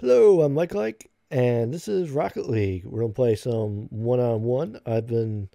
Hello, I'm Mike Like, and this is Rocket League. We're gonna play some one-on-one. I've been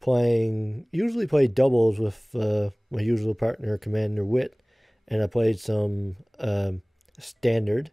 playing, usually play doubles with uh, my usual partner, Commander Wit, and I played some um, standard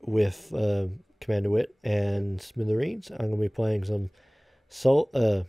with uh, Commander Wit and Smithereens. I'm gonna be playing some Soul uh,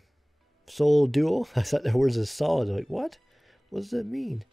Soul Duel. I thought the words is solid. I'm like, what? What does that mean?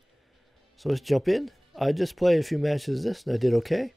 So let's jump in. I just played a few matches of this, and I did okay.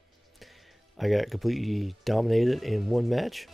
I got completely dominated in one match.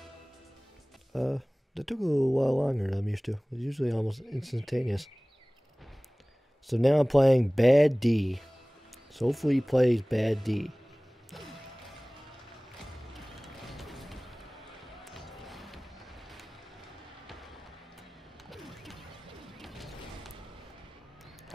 Uh, that took a little while longer than I'm used to. It was usually almost instantaneous. So now I'm playing Bad D. So hopefully he plays Bad D.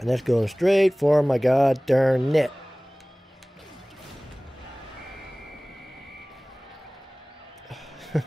And that's going straight for my god darn net.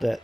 that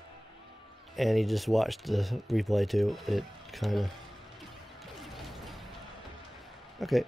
and he just watched the replay too it kind of okay.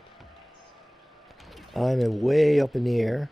I'm way up in the air.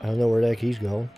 I don't know where that heck he's going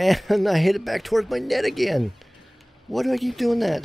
And I hit it back towards my net again. Why do I keep doing that?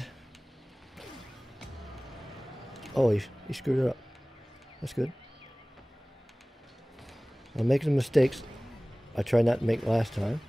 Oh, he, he screwed it up. That's good. I'm making mistakes I tried not to make last time.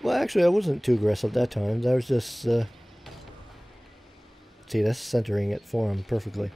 Well, actually, I wasn't too aggressive that time. That was just... Uh, see, that's centering it for him perfectly.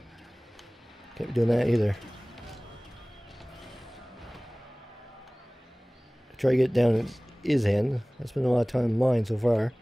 Can't be doing that either. Try to get down at his end. I spent a lot of time in mine so far.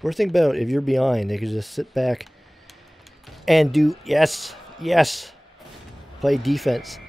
Worst thing about if you're behind, they can just sit back and do, yes, yes, play defense.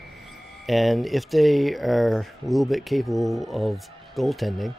And if they are a little bit capable of goaltending,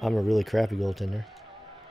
I'm a really crappy goaltender.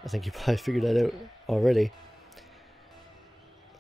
I think you probably figured that out already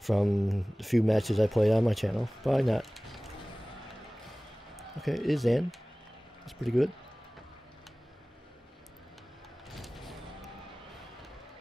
from the few matches I played on my channel. Probably not. Okay, is in. That's pretty good.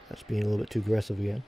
That's being a little bit too aggressive again.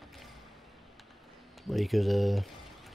But he could, uh,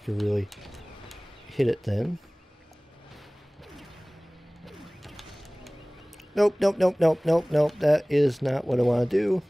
could really hit it then. Nope, nope, nope, nope, nope, nope. That is not what I want to do.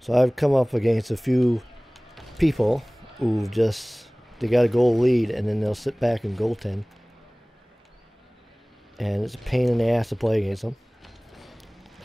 So I've come up against a few people who just they got a goal lead and then they'll sit back and goaltend. And it's a pain in the ass to play against them.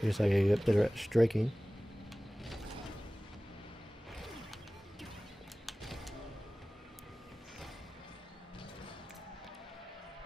Guess I gotta get better at striking.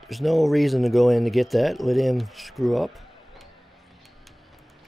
There's no reason to go in to get that. Let him screw up.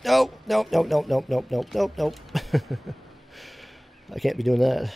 No, no, no, no, no, no, no, no, no. I can't be doing that.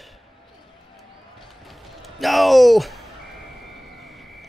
No!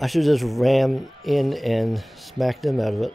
I should just ram in and smack them out of it.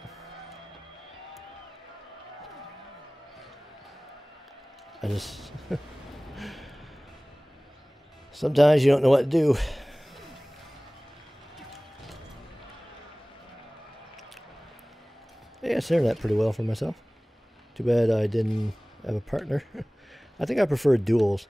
I just... Sometimes you don't know what to do. Yeah, I turned that pretty well for myself. Too bad I didn't have a partner. I think I prefer duels.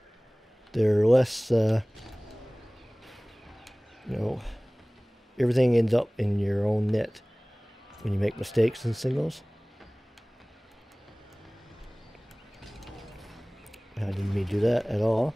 They're less, uh, you know, everything ends up in your own net when you make mistakes in singles. I didn't mean to do that at all.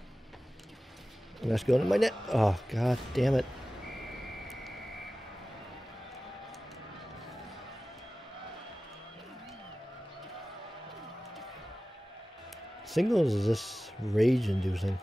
And that's going in my net. Oh, god damn it. Singles is just rage-inducing.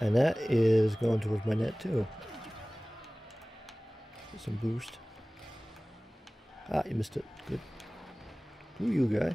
And that is going towards my net too. Get some boost. Ah, you missed it. Good. Who you guy?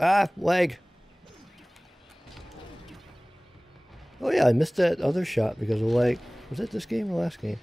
Ah, leg. Oh yeah, I missed that other shot because of like, was it this game or last game?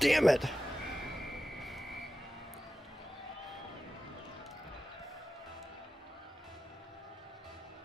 Damn it!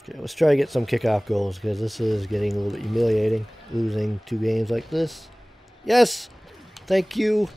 Okay, let's try to get some kickoff goals because this is getting a little bit humiliating. Losing two games like this. Yes! Thank you,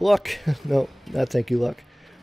luck. no, not thank you, luck.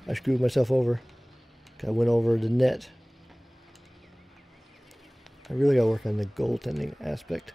I screwed myself over. I went over the net. I really got to work on the goaltending aspect.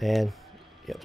And, yep.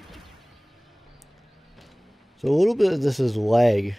So a little bit of this is lag.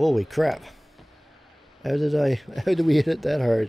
Holy crap. How did I, how did we hit it that hard?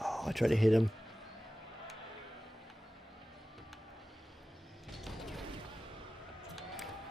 Oh, I tried to hit him.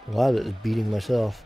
A lot of it is beating myself.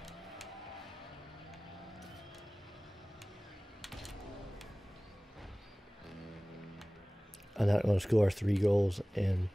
I'm not going to score three goals and...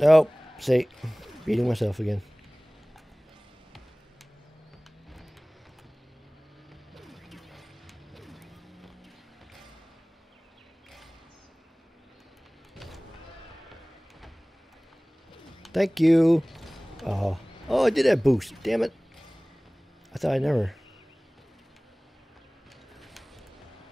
Nope. See, beating myself again. Thank you. Uh-huh. Oh. Oh, I did have boost. Damn it. I thought I never.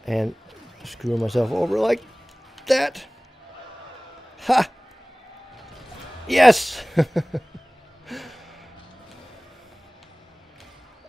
And screwing myself over like that. Ha! Yes!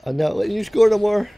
I'm not letting you score no more.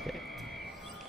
Okay.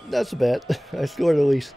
That's a bet. I scored at least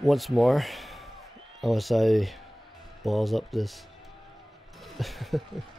once more. Unless I balls up this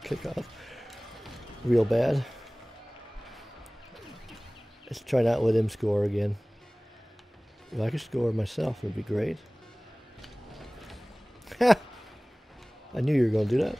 kickoff real bad. Let's try not let him score again. If I could score myself, it would be great. I knew you were going to do that.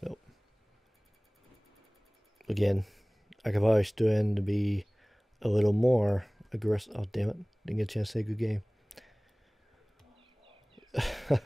So, again, I could probably stand to be a little more aggressive. Oh, damn it. Didn't get a chance to say good game. but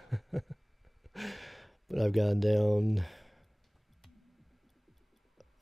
I've gone down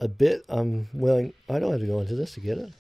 a bit. I'm willing. I don't have to go into this to get it.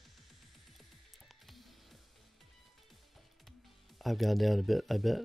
I've gone down a bit, I bet.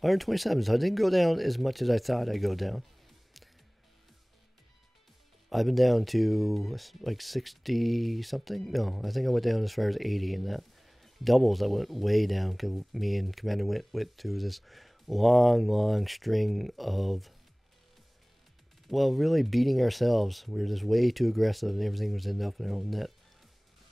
127, so I didn't go down as much as I thought I'd go down. I've been down to like 60 something. No, I think I went down as far as 80 in that. Doubles, I went way down because me and Commander went, went through this long, long string of, well, really beating ourselves. We were just way too aggressive and everything was ending up in our own net.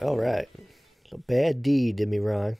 All right. So bad D did me wrong.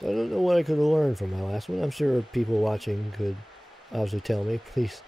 I don't know what I could have learned from my last one. I'm sure people watching could obviously tell me. Please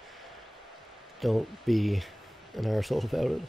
don't be an arsehole about it.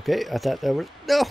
Okay, I thought that was... No!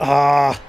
Ah!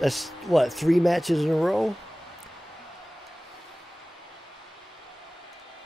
That's, what, three matches in a row?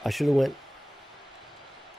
I should have went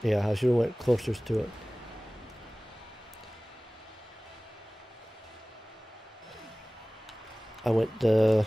yeah, I should have went closer to it. I went, uh,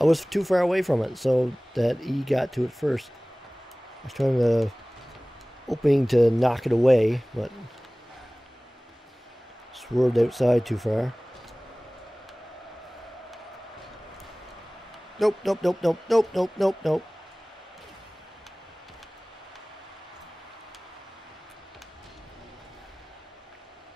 I was too far away from it, so that E got to it first. I was trying to, hoping to knock it away, but swerved outside too far. Nope, nope, nope, nope, nope, nope, nope, nope.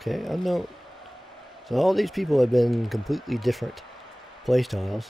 Okay, unknown. So all these people have been completely different playstyles.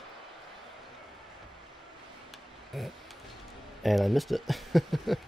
And I missed it.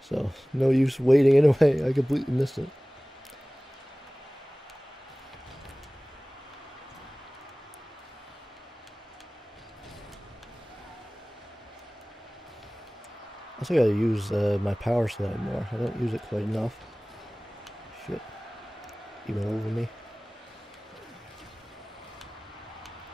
so, no use waiting anyway. I completely missed it. I think I gotta use uh, my power slide more. I don't use it quite enough. Shit. He went over me.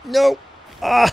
No! Ah!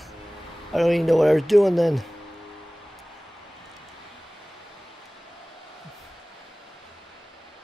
I don't even know what I was doing then.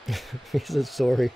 he said sorry.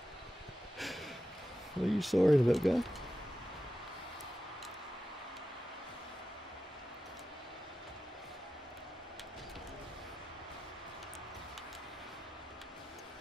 What are you sorry about, guy?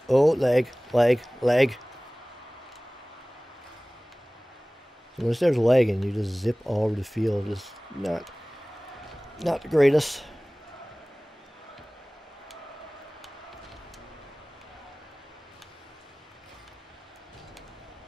Oh, leg, leg, leg. So when it starts lagging, you just zip all over the field. It's not, not the greatest.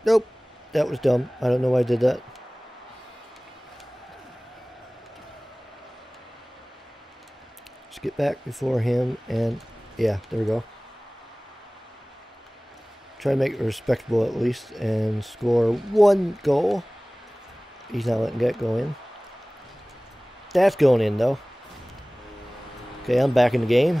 Nope, that was dumb. I don't know why I did that. Just get back before him and yeah, there we go. Try to make it respectable at least and score one goal. He's not letting that go in. That's going in though. Okay, I'm back in the game.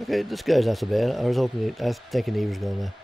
Okay, this guy's not so bad. I was hoping, he, I was thinking he was going to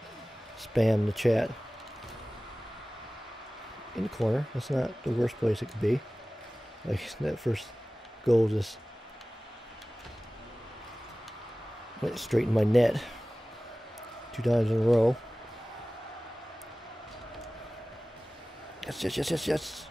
spam the chat. In the corner. That's not the worst place it could be. Like, that first goal just went straight in my net. Two times in a row. Yes, yes, yes, yes, yes.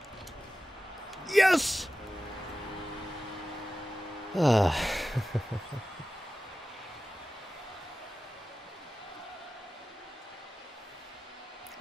Yes! Ah.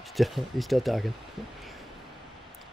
still, he's still talking.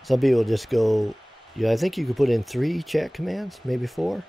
Some people just go, yeah, I think you could put in three chat commands, maybe four.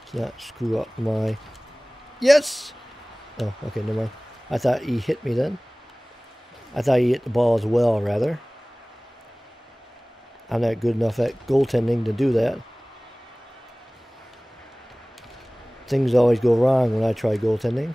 Let's not screw up my... Yes! Oh, okay, never mind. I thought he hit me then. I thought he hit the ball as well, rather. I'm not good enough at goaltending to do that. Things always go wrong when I try goaltending.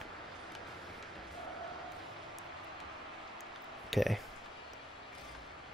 Okay.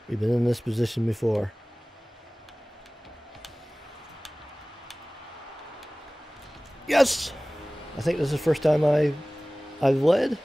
We've been in this position before. Yes! I think this is the first time I, I've led.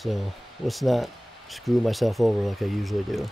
so, let's not screw myself over like I usually do.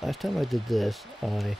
Last time I did this, I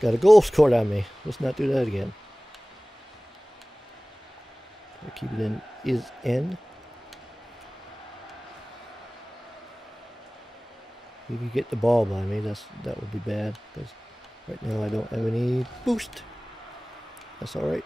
got a goal scored on me. Let's not do that again. keep it in is in. If you get the ball by me, that's that would be bad because right now I don't have any boost. That's all right.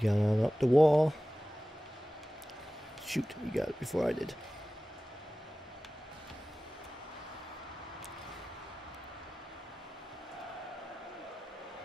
He's on up the wall. Shoot, he got it before I did.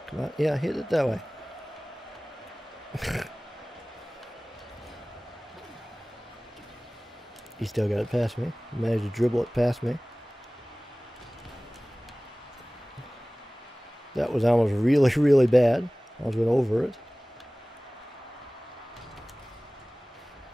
Come on, yeah, hit it that way. He still got it past me. Managed to dribble it past me. That was almost really, really bad. I was went over it.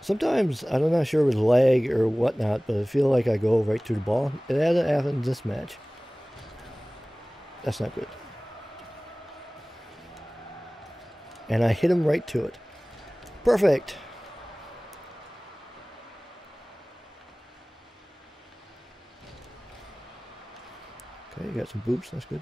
Sometimes, I'm not sure with lag or whatnot, but I feel like I go right to the ball. It hasn't happened this match. That's not good. And I hit him right to it. Perfect. Okay, you got some boots, that's good.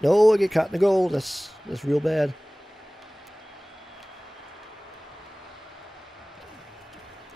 No, I get caught in the goal. That's that's real bad.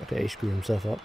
Okay, he screwed himself up.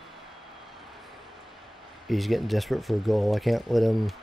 He's getting desperate for a goal. I can't let him...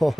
Oh,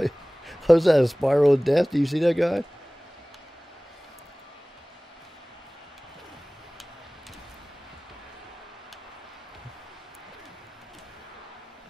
Was that a spiral of death? Do you see that guy?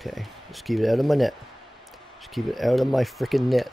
Okay, just keep it out of my net. Just keep it out of my freaking net.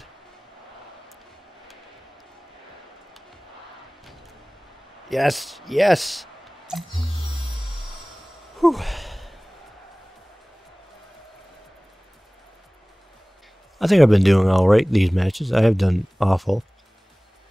Yes, yes. Whew. I think I've been doing all right these matches. I have done awful.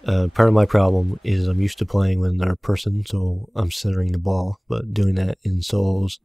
Uh, part of my problem is I'm used to playing with another person, so I'm centering the ball. But doing that in solos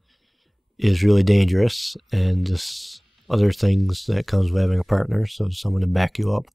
is really dangerous, and just other things that comes with having a partner, so someone to back you up.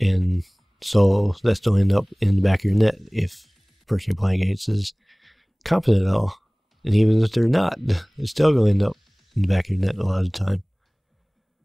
And so that still end up in the back of your net if person you're playing against is competent at all. And even if they're not, it's still going to end up in the back of your net a lot of the time.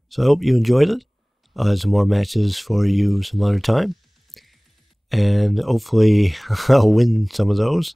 So I hope you enjoyed it. I'll have some more matches for you some other time. And hopefully I'll win some of those.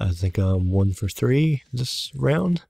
I think I'm one for three this round.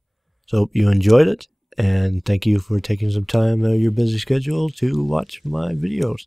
So hope you enjoyed it. And thank you for taking some time out of your busy schedule to watch my videos.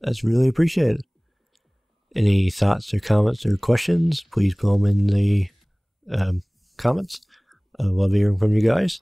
That's really appreciated. Any thoughts or comments or questions, please put them in the um, comments. I love hearing from you guys.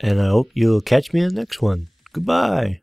And I hope you'll catch me in the next one. Goodbye.